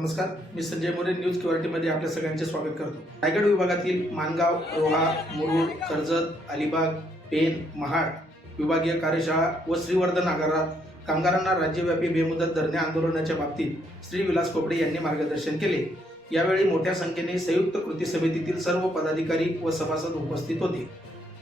नमस्कार मी संजय मोरे न्यूज क्युरिटीमध्ये आपल्या सगळ्यांचे स्वागत करतो. रायगड विभागातील मानगाव रोहा मुरुड कर्जत अलिबाग पेन महाड विभागीय कार्यशाळा व श्रीवर्धन आगारात कामगारांना राज्यव्यापी बेमुदत धरणे आंदोलनाच्या बाबतीत श्री विलास कोपडे यांनी मार्गदर्शन केले. यावेळी मोठ्या संख्येने संयुक्त कृती समितीतील सर्व पदाधिकारी व सभासद उपस्थित होते.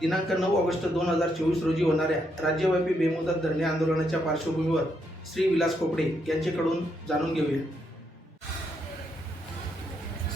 दिनांक नऊ ऑगस्ट दोन हजार चोवीस रोजी होणाऱ्या राज्यव्यापी बेमुदत धरणे आंदोलनाच्या पार्श्वभूमीवर श्री विलास कोपडे यांच्याकडून जाणून घेऊया.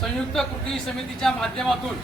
संयुक्त कृती समितीच्या माध्यमातून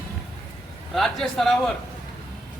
राज्यस्तरावर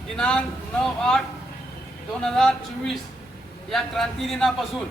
दिनांक नऊ आठ दोन हजार चोवीस या क्रांती दिनापासून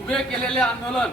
उभे केलेले आंदोलन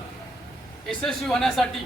यशस्वी होण्यासाठी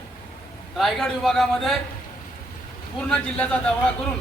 रायगड विभागामध्ये पूर्ण जिल्ह्याचा दौरा करून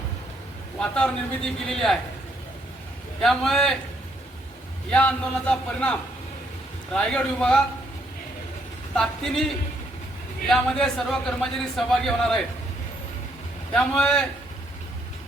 वातावरण निर्मिती केलेली आहे. त्यामुळे या आंदोलनाचा परिणाम रायगड विभागात ताकदीने यामध्ये सर्व कर्मचारी सहभागी होणार आहेत. त्यामुळे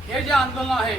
हे जे आंदोलन आहे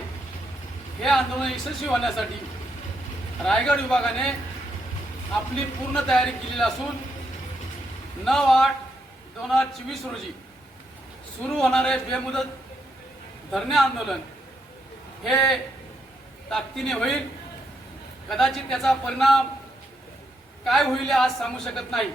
हे आंदोलन यशस्वी होण्यासाठी रायगड विभागाने आपली पूर्ण तयारी केलेली असून नऊ आठ दोन हजार चोवीस रोजी सुरू होणारे बेमुदत धरणे आंदोलन हे ताकदीने होईल. कदाचित त्याचा परिणाम काय होईल हे आज सांगू शकत नाही.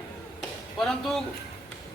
परंतु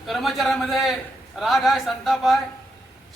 कर्मचाऱ्यांमध्ये राग आहे संताप आहे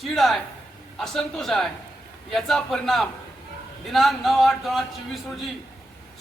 चीड आहे असंतोष आहे याचा परिणाम दिनांक नऊ आठ दोन हजार चोवीस रोजी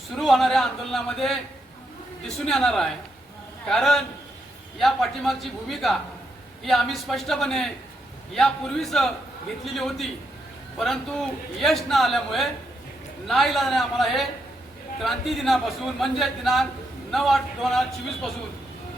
सुरू होणाऱ्या आंदोलनामध्ये दिसून येणार आहे. कारण या पाठीमागची भूमिका ही आम्ही स्पष्टपणे यापूर्वीच घेतलेली होती. परंतु यश न आल्यामुळे नाईलाजाने आम्हाला हे क्रांती दिनापासून म्हणजे दिनांक नऊ आठ दोन हजार चोवीसपासून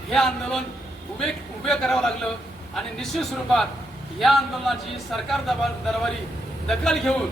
हे आंदोलन उभे उभे करावं लागलं आणि निश्चित स्वरूपात या आंदोलनाची सरकार दबा दरबारी दखल घेऊन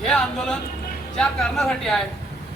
हे आंदोलन ज्या कारणासाठी आहे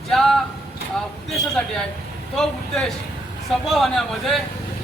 ज्या उद्देशासाठी आहे तो उद्देश सफळ होण्यामध्ये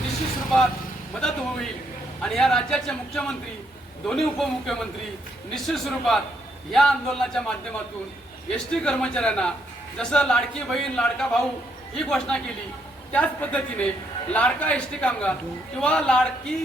निश्चित स्वरूपात मदत होईल. आणि या राज्याचे मुख्यमंत्री दोन्ही उपमुख्यमंत्री निश्चित स्वरूपात या आंदोलनाच्या माध्यमातून एस टी कर्मचाऱ्यांना जसं लाडकी बहीण लाडका भाऊ ही घोषणा केली त्याच पद्धतीने लाडका एस टी कामगार किंवा लाडकी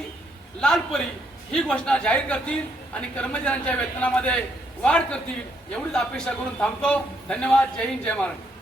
लालपरी ही घोषणा जाहीर करतील आणि कर्मचाऱ्यांच्या वेतनामध्ये वाढ करतील एवढीच अपेक्षा करून थांबतो. धन्यवाद. जय हिंद जय महाराष्ट्र.